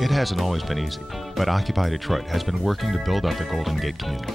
It hasn't always been easy, but Occupy Detroit has been working to build up the Golden Gate community.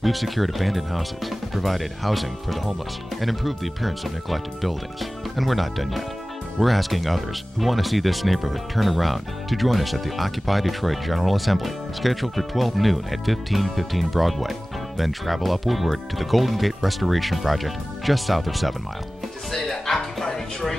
We've secured abandoned houses, provided housing for the homeless, and improved the appearance of neglected buildings. And we're not done yet. We're asking others who want to see this neighborhood turn around to join us at the Occupy Detroit General Assembly, scheduled for 12 noon at 1515 Broadway. Then travel up Woodward to the Golden Gate Restoration Project just south of Seven Mile. To say that Occupy Detroit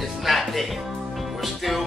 is not dead, we're still